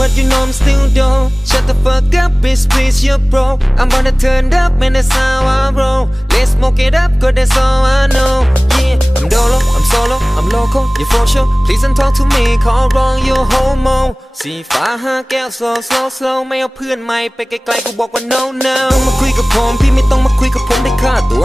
but you know I'm still dope. Shut the fuck up, bitch, please, you're broke. I'm gonna turn up, man, that's how I roll. Let's smoke it up, cause that's all I know. Yeah, I'm dolo, I'm solo, I'm local, you're for sure. Please don't talk to me, call wrong, you're homo. สีฟ้าห้าแก้ว slow slow slow ไม่เอาเพื่อนใหม่ไปไกลๆกูบอกว่า no no ต้องมาคุยกับผม พี่ไม่ต้องมาคุยกับผมได้ค่าตัว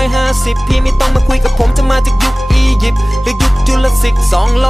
250 พี่ไม่ต้องมาคุยกับผมจะมาจากยุค ยุคจุล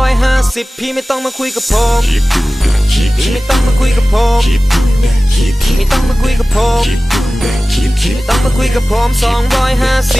ศิษย์250พี่ไม่ต้องมาคุยกับผม Keep doing that, keep พี่ keep ไม่ต้องมาคุยกับผม keep doing that, keep พี่ keep ไม่ต้องมาคุยกับผม keep doing that, keep keep ไม่ต้องมาคุยกับผม250พี่ไม่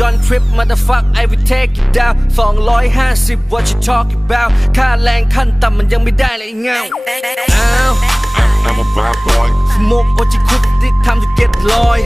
Don't trip motherfuck I will take it down 250 what you talk about ค่าแรงขั้นต่ำมันยังไม่ได้เลยไอ้เงาอ้าว I'm a bad boy สโมกโอจิคุกที่ทำจะเก็ตลอย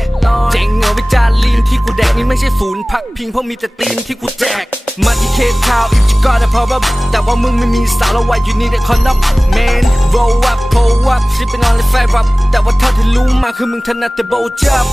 เจ๋งเหงาวิจารลีนที่กูแดกนี่ไม่ใช่ศูนย์พักพิงเพราะมีแต่ตีนที่กูแจกมาที่เคทาวอีจิกอร์แต่พอว่าแต่ว่ามึงไม่มีสาวแล้วไว้อยู่นี่แต่คอนดัม man roll up pull up ชิปเป็นออนไลน์แฟรับแต่ว่าเท่าที่รู้มาคือมึงถนัดแต่โบจับ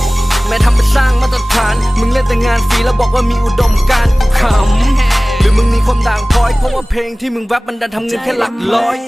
แม่ทำไปสร้างมาตรฐาน มึงเล่นแต่งานฟรีแล้วบอกว่ามีอุดมการณ์กูขำหรือมึงมีความด่างพร้อยเพราะว่าเพลงที่มึงแรปมันดันทำเงินแค่หลักร้อย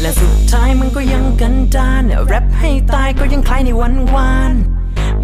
และสุดท้ายมันก็ยังกันดานแรปให้ตายก็ยังคล้ายในวันวาน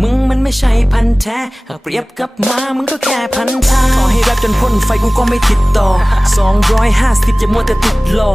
มึงมันไม่ใช่พันธุ์แท้หากเปรียบกับหมามึงก็แค่พันทางต่อให้แรปจนพ่นไฟกูก็ไม่ติดต่อ 250จะมัวแต่ติดหลอ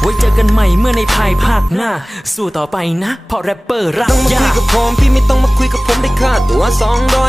ไว้เจอกันใหม่เมื่อในภายภาคหน้า สู้ต่อไปนะเพราะแรปเปอร์รักต้องมาคุยายกกับผมพี่ไม่ต้องมาคุยกับผมได้ค่าตัว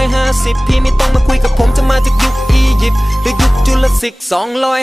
250 พี่ไม่ต้องมาคุยกับผมจะมาจากยุคอียิปต์หรือยุคจุลศิษย์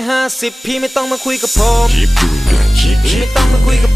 250 พี่ไม่ต้องมาคุยกับผม keep doing that, keep พี่ keep ไม่ต้องมาคุยกับ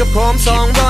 กับผม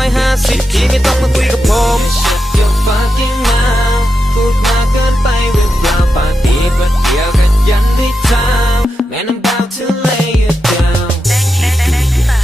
250พี่ไม่ต้องมาคุยกับผม Shut your fucking mouth พูดมากเกินไปหรือเปล่าปากดีปากเดียวกันยันด้วยเท้า Man I'm about to lay it down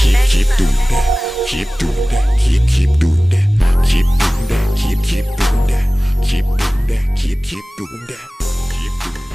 keep keep doing that, keep doing that, keep keep doing that, keep doing that, keep keep doing that, keep doing that, keep keep doing that, keep doing that,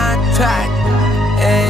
This is hard track, yeah,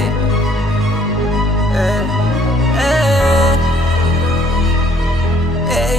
yeah, yeah. Yeah,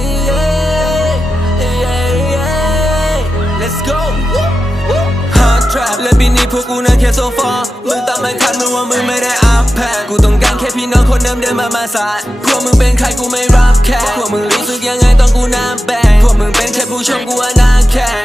yeah, yeah, yeah. Let's go. Hard trap และปีนี้พวกกูนั้นแค่โซฟามึงตามไม่ทันมึงว่ามึงไม่ได้อัพแพคกูต้องการแค่พี่น้องคนเดิมเดินมามาสายพวกมึงเป็นใครกูไม่รับแค่พวกมึงรู้สึกยังไงตอนกูน้ำแบงพวกมึงเป็นแค่ผู้ชมกูว่าน้าแข่ง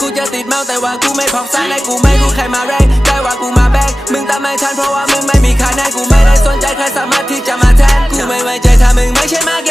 กูจะติดเมาแต่ว่ากูไม่พร้อมสายและกูไม่รู้ใครมาแรงได้ว่ากูมาแบงมึงตามไม่ทันเพราะว่ามึงไม่มีค่าแน่กูไม่ได้สนใจใครสามารถที่จะมาแทนกูไม่ไว้ใจถ้ามึงไม่ใช่มาแก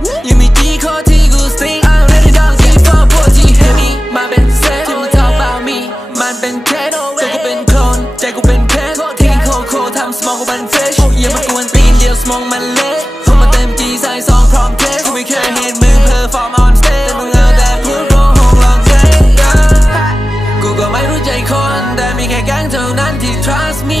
เท่านั้นที่ trust me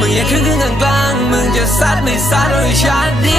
มึงอย่าครึ่งครึ่งกลางกลางๆมึงจะซัดไม่ซัดโดยชัดดี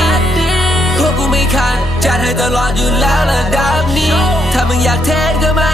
พวกกูไม่ขาดจัดให้ตลอดอยู่แล้วระดับนี้ ถ้ามึงอยากเทสก็มา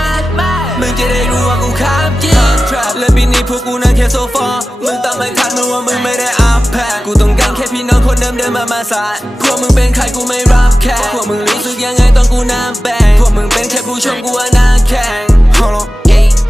มึงจะได้รู้ว่ากูข้ามจริง Trap และปีนี้พวกกูนั้นแค่โซฟามึงตามไม่ทันมึงว่ามึงไม่ได้อัพแพคกูต้องการแค่พี่น้องคนเดิมเดินมามาสายพวกมึงเป็นใครกูไม่รับแค่พวกมึงรู้สึกยังไงตอนกูน้ำแบงพวกมึงเป็นแค่ผู้ชมกูว่าน้าแข่ง Hold on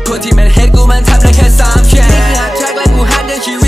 พวกที่มันเฮดกูมันทำได้แค่สามแค่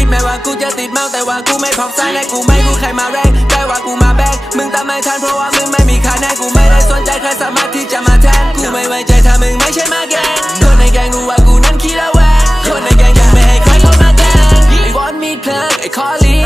แม้ว่ากูจะติดเมาแต่ว่ากูไม่พอกใส่และกูไม่กูใครมาแรงแต่ว่ากูมาแบกมึงตามไม่ทันเพราะว่ามึงไม่มีค่าแน่กูไม่ได้สนใจใครสามารถที่จะมาแทนกูไม่ไว้ใจถ้ามึงไม่ใช่มาแกงคนในแกงรู้ว่ากูนั้นขี้ละแวงคนในแกงยังไม่ให้ใครเข้ามาแทนไอวอนมีเคลังไอคอลิง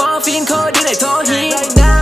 มอร์ฟีนโคดีในไอ้โทฮี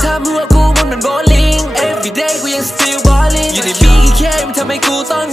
ถ้ามึงว่ากูมันเป็นโบลิ่ง everyday กูยัง still balling อยู่ในบีแค้มันทำให้กูต้อง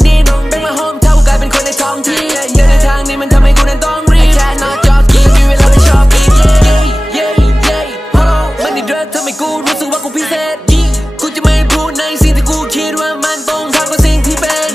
ในสิ่งที่กูคิดว่ามันตรงข้ามกับสิ่งที่เป็น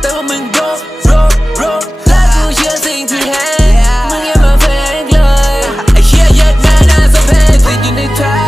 แต่ว่ามึงยกรถรถและกูเชื่อสิ่งที่เห็นมึงอย่ามาเฟกเลยไอ้เชี่ยเยัดแม่น่าสะเพกติดอยู่ในแท้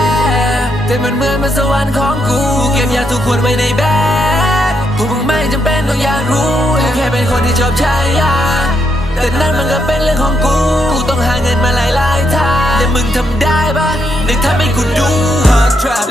แต่มันเหมือนมัสวรรค์ของกูกูเก็บยาทุกคนไว้ในแบกกูมึงไม่จำเป็นต้องอยากรู้กูแค่เป็นคนที่ชอบใช้ยาแต่นั่นมันก็เป็นเรื่องของกูกูต้องหาเงินมาหลายหลายทางแต่มึงทำได้ปะ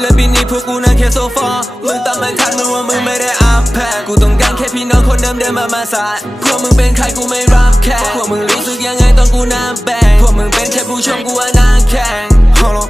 และปีนี้พวกกูนั้นแค่โซฟามึงตามไม่ทันมึงว่ามึงไม่ได้อัพแพกกูต้องการแค่พี่น้องคนเดิมเดินมามาสายพวกมึงเป็นใครกูไม่รับแค่พวกมึงรู้สึกยังไงตอนกูน้ำแบงพวกมึงเป็นแค่ผู้ชมกูว่านาแข่ง Hold on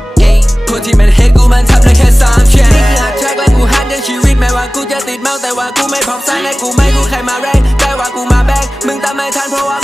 พวกที่มันเฮกกูมันทำได้แค่สามแค่นี่คือหักแทรกและกูหันยังชีวิตแม้ว่ากูจะติดเมาแต่ว่ากูไม่พร้อมสร้างและกูไม่รู้ใครมาแรงแต่ว่ากูมาแบกมึงตามไม่ทันเพราะว่า